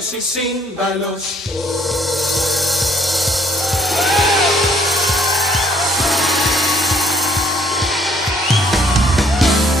y címbalos.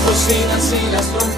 Bocinas y las trompetas.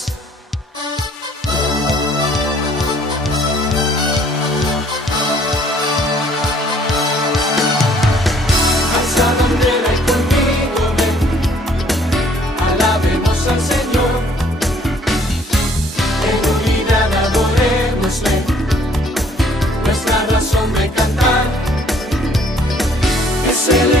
excelente.